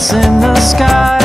in the sky.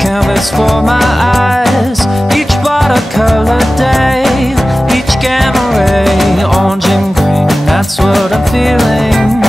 Canvas for my eyes. Each watercolor day. Each gamma ray Orange and green. That's what I'm feeling.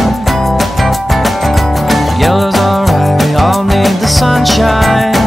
Yellow's alright. We all need the sunshine.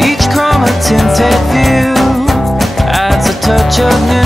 Each chroma tinted view Adds a touch of new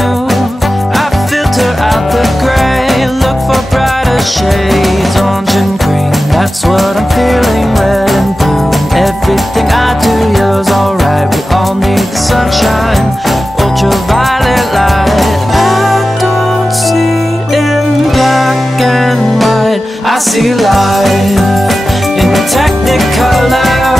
I see light in technicolor.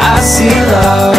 I see love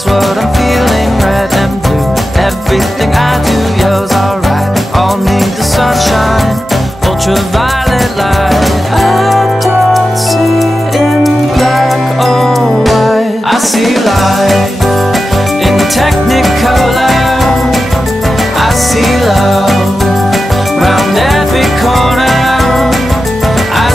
that's what I'm feeling. Red and blue, everything I do, yours alright. All need the sunshine, ultraviolet light.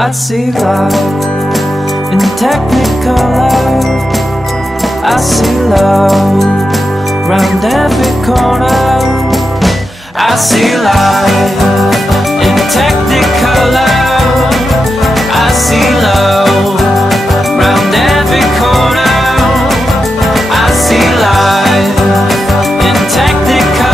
I see light in technicolor. I see love round every corner. I see light.